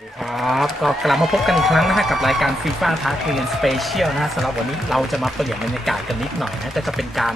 สวัสดีครับก็กลับมาพบกันอีกครั้งนะฮะกับรายการฟีฟ่าท้าเรียนสเปเชียลนะฮะสำหรับวันนี้เราจะมาเปลี่ยนบรรยากาศกันนิดหน่อยนะก็จะเป็นการ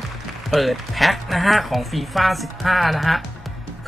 เปิดแพ็คนะฮะของฟีฟ่า15 นะฮะ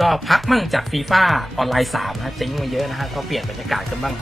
ก็พักมั่งจากฟีฟ่าออนไลน์3นะฮะเจ๊งมาเยอะนะฮะก็เปลี่ยนบรรยากาศกันบ้าง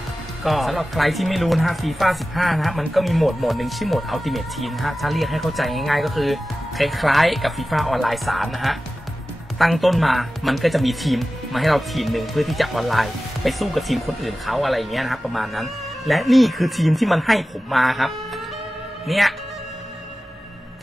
ก็สำหรับใครที่ไม่รู้นะฮะฟีฟ่า15 นะฮะมันก็มีโหมดโหมดหนึ่งชื่อโหมด Ultimate Team นะฮะถ้าเรียกให้เข้าใจง่ายๆ ก็คือคล้ายๆกับฟีฟ่าออนไลน์3นะฮะตั้งต้นมามันก็จะมีทีม มาให้เราทีมหนึ่งเพื่อที่จะออนไลน์ ไปสู้กับทีมคนอื่นเขาอะไรอย่างเงี้ยนะครับ ประมาณนั้น และนี่คือทีมที่มันให้ผมมาครับ เนี่ย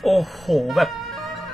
โอ้โหแบบ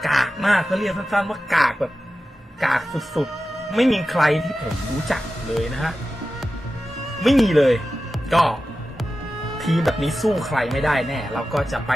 กากมากก็เรียกสั้นๆว่ากากแบบกากสุดๆ ไม่มีใครที่ผมรู้จักเลยนะฮะ ไม่มีเลย ก็ทีมแบบนี้สู้ใครไม่ได้แน่ เราก็จะไป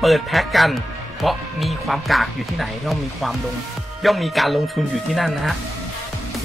เปิดแพ็กกัน เพราะมีความกากอยู่ที่ไหนย่อมมีความลงย่อมมีการลงทุนอยู่ที่นั่นนะฮะ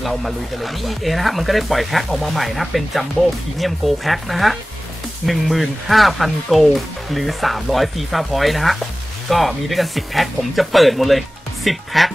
เรามาลุยกันเลยนี่ EA นะฮะมันก็ได้ปล่อยแพ็คออกมาใหม่นะเป็นจัมโบ้พรีเมียมโกแพ็คนะฮะ15,000 โกลหรือ 300ฟีฟ่าพอยต์นะฮะ ก็มีด้วยกัน 10 แพ็ค ผมจะเปิดหมดเลย 10 แพ็ค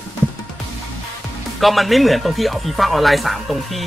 ก็มันไม่เหมือนตรงที่เอาฟีฟ่าออนไลน์ 3 ตรงที่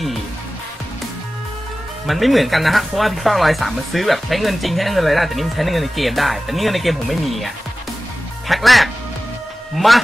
มันไม่เหมือนกันนะฮะ เพราะว่าฟีฟ่าออนไลน์ 3 มันซื้อแบบใช้เงินจริง ใช้เงินอะไรได้ แต่นี่มันใช้เงินในเกมได้ แต่นี่เงินในเกมผมไม่มีไงแพ็คแรก มา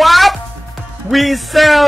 วับ วีเซล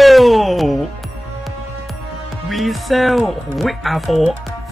วีเซลโอ้โหอาโฟ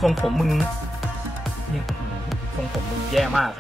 ทรงผมมึงยังทรงผมมึงแย่มาก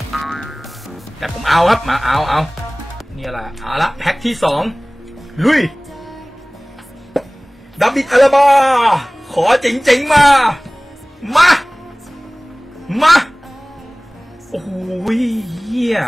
แต่ผมเอาครับ มาเอาเอานี่อะไรเอาละแพ็คที่สองลุยดับบิดอาราบา ขอเจ๋งๆมา มา มา โอ้โหเหี้ย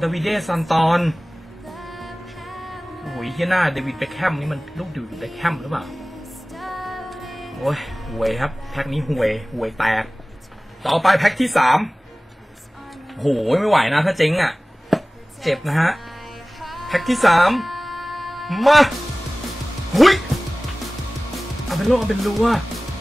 ดาวิเดซันตอน โอ้ยเฮียหน้าเดวิดเบคแฮมนี่มันลูกดูดเบคแฮมหรือเปล่า โอ้ยห่วยครับ แพ็คนี้ห่วยห่วยแตก ต่อไปแพ็คที่สามโหไม่ไหวนะถ้าเจ๊งอะ เจ็บนะฮะ แพ็คที่สามมาหุยเอาเป็นโลเอาเป็นรัว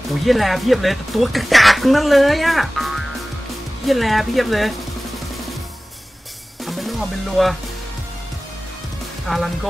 โอ้ยเฮียแลเพียบเลยแต่ตัวกากากๆทั้งนั้นเลยอะเฮียแลเพียบเลย เอาเป็นโลเอาเป็นรัว อารันโก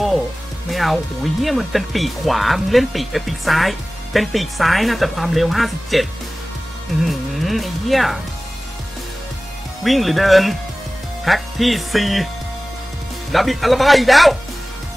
ไม่เอาโอ้ยเฮียมันเป็นปีกขวา มึงเล่นปีกไอปีกซ้าย เป็นปีกซ้ายนะแต่ความเร็ว 57 อือหือไอเหี้ยวิ่งหรือเดินแพ็คที่ 4ดาบิดอาราบาอีกแล้ว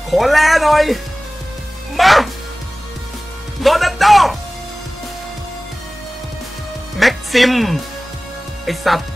ขอแลหน่อย มาโรนัลโดแม็กซิม ไอสัตว์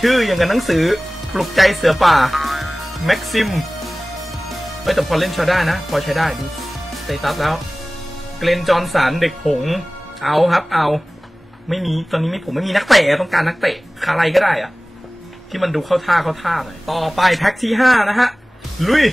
ชื่ออย่างกับหนังสือ ปลุกใจเสือป่า แม็กซิม เอ้ยแต่พอเล่นชอได้นะ พอใช้ได้ดูสเตตัสแล้ว เกรนจอห์นสันเด็กหง เอาครับ เอา ไม่มีตอนนี้ไม่ผมไม่มีนักเตะต้องการนักเตะใครก็ได้อะที่มันดูเข้าท่าเข้าท่าหน่อยต่อไปแพ็คที่ห้านะฮะลุย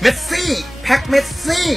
เมสซี่แพ็คเมสซี่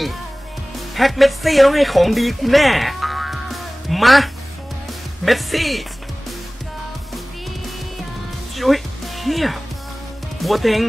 แพ็คเมสซี่ต้องให้ของดีกูแน่ มาเมสซี่จุ้ยเฮียบัวเต็ง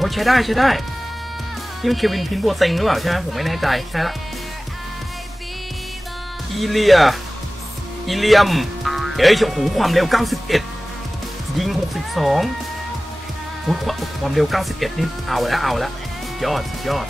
อ้ยใช้ได้ใช้ได้ที่มันเควินพินบัวเต็งหรือเปล่าใช่ไหมผมไม่แน่ใจใช่ละอีเลียอีเลียมเฮ้ยโอ้โหความเร็ว 91 ยิง 62โอ้ความความเร็ว 91 นี่เอาแล้วเอาแล้วยอดยอด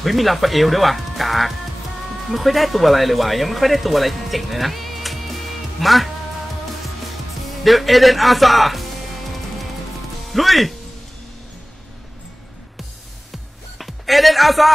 เฮ้ยมีลาฟาเอลด้วยว่ะกากไม่ค่อยได้ตัวอะไรเลยว่ะยังไม่ค่อยได้ตัวอะไรเจ๋งๆเลยนะ มาเดวเอเดนอาซาลุย เอเดนอาซา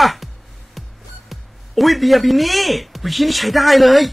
อุ้ยเบียบินี่วิชินี่ใช้ได้เลย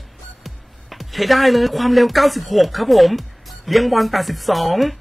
ใช้ได้เลยความเร็ว 96 ครับผม เลี้ยงบอล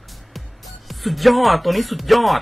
82 สุดยอดตัวนี้สุดยอด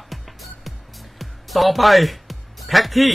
ต่อไป แพ็คที่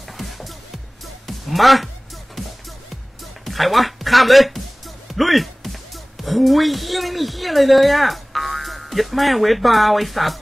7 มาใครวะ ข้ามเลย ลุยหุยเฮียไม่มีเฮียอะไรเลยอะเย็ดแม่เวทบาวไอสัตว์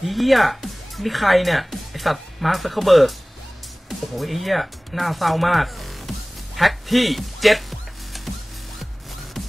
เฮียนี่ใครเนี่ย มาร์คซักเคเบิร์กโอ้โหไอ้เหี้ยน่าเศร้ามาก แพ็คที่เจ็ด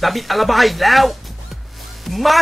ดาบิดอาราบาอีกแล้ว มา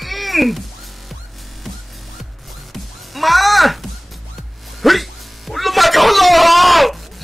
อมมาเฮ้ยลมาก็รอ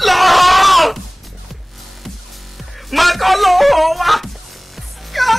รอมาก็รอวะก็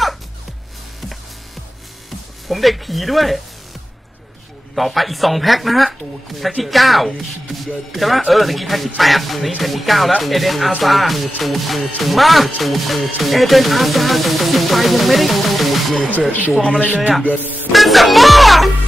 ผมเด็กผีด้วย ต่อไปอีก 2 แพ็คนะฮะ แพ็คที่ 9 ใช่ไหมเออตะกี้แพ็คที่ 8 นี่แพ็คที่ 9 แล้ว เอเดนอาซา มา เอเดนอาซาสิบไปยังไม่ได้ฟอร์มอะไรเลยอะเบนเซม่า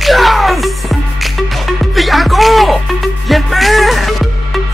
yes ติอาโกเย็นแม่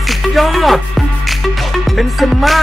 สุดยอดเบนเซม่า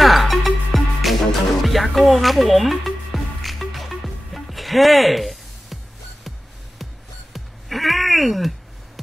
ติอาโกครับผมเค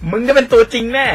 มึงจะเป็นตัวจริงแน่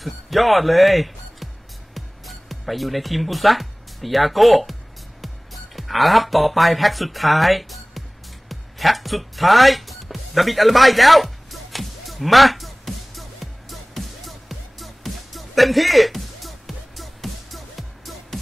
สุดยอดเลย ไปอยู่ในทีมกูซะติอาโกเอาละครับต่อไปแพ็คสุดท้าย แพ็คสุดท้ายดาบิดอัลบาอีกแล้ว มา เต็มที่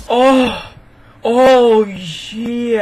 โอ้โอ้เชี่ย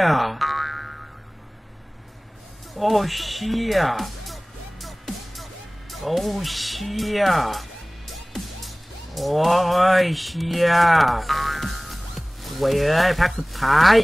โอ้เชี่ย อ้เชี่ยโอ้ยเชี่ยเว้ยแพ็คสุดท้าย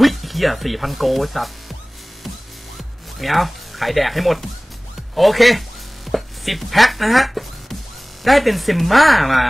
วิเฮียสี่พันโกสัตว์ไม่เอาขายแดกให้หมด โอเคสิบแพ็คนะฮะ ได้เป็นซิมม่ามา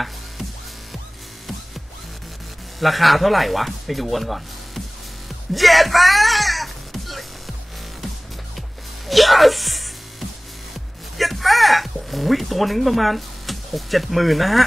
ราคาเท่าไหร่วะ ไปดูกันก่อนเย็ดมา yes เย็ดแม่โอ้ยตัวหนึงประมาณหกเจ็ดหมื่นนะฮะ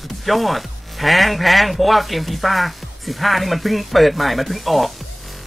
สุดยอดแพงแพงเพราะว่าเกมฟีฟ่า15นี่มันเพิ่งเปิดใหม่ มันเพิ่งออก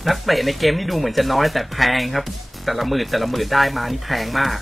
นักเตะในเกมนี่ดูเหมือนจะน้อยแต่แพงครับ แต่ละหมื่นแต่ละหมื่นได้มานี่แพงมาก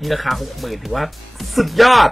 นี่ราคา60,000ถือว่าสุดยอด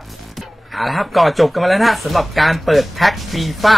เอาละครับก่อจบกันมาแล้วนะสำหรับการเปิดแพ็คฟีฟ่า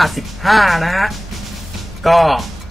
15นะฮะก็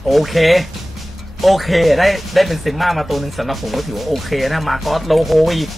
โอเคโอเค ได้ได้เป็นเซมมามาตัวหนึ่งสำหรับผมก็ถือว่าโอเคนะมาก็โลโฮอีก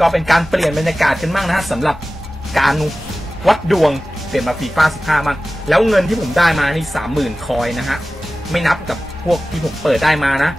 ก็เป็นการเปลี่ยนบรรยากาศกันบ้างนะฮะสำหรับการวัดดวงเปลี่ยนมาฟีฟ่า15มั่งแล้วเงินที่ผมได้มานี่30,000คอยนะฮะไม่นับกับพวกที่ผมเปิดได้มานะ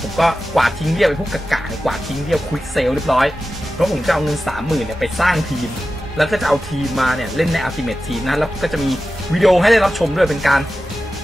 ผมก็กวาดทิ้งเรียบไปพวกกากาๆกวาดทิ้งเรียบควิกเซลเรียบร้อยเพราะผมจะเอาเงิน30,000เนี่ยไปสร้างทีม แล้วก็จะเอาทีมมาเนี่ยเล่นในอัลติเม e ทีมนะแล้วก็จะมีวิดีโอให้ได้รับชมด้วยเป็นการ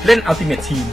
เล่นอัลติเม e ทีม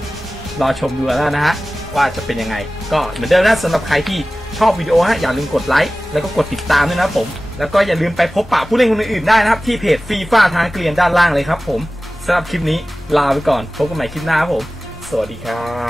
รอชมดูแล้วนะฮะ ว่าจะเป็นยังไง ก็เหมือนเดิมนะสำหรับใครที่ชอบวิดีโอฮะอย่าลืมกดไลค์แล้วก็กดติดตามด้วยนะผม แล้วก็อย่าลืมไปพบปะผู้เล่นคนอื่นๆได้นะครับ ที่เพจฟีฟ่าทางเกลียนด้านล่างเลยครับผมสำหรับคลิปนี้ลาไปก่อนพบกันใหม่คลิปหน้าครับผม สวัสดีครั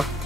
บ